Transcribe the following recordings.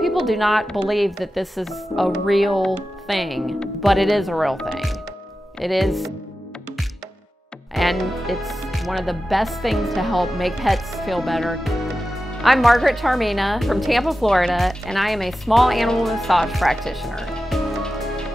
People do not believe that this is a real thing, but it is a real thing. It is, and it's one of the best things to help make pets feel better. I'm Margaret Taormina from Tampa, Florida, and I am a small animal massage practitioner.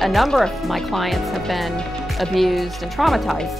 A number of my clients have been abused and traumatized.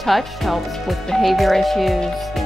Touch helps with behavior issues.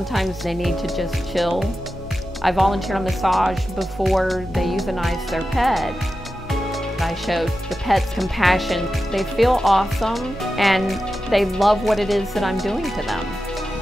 Sometimes they need to just chill. I volunteered on massage before they euthanized their pet. I showed the pets compassion. They feel awesome and they love what it is that I'm doing to them.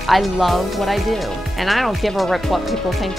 I love what I do and I don't give a rip what people think.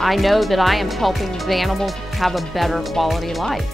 I know that I am helping the animals have a better quality life.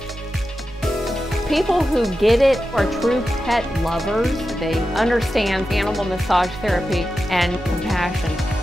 People who get it are true pet lovers. They understand animal massage therapy and compassion.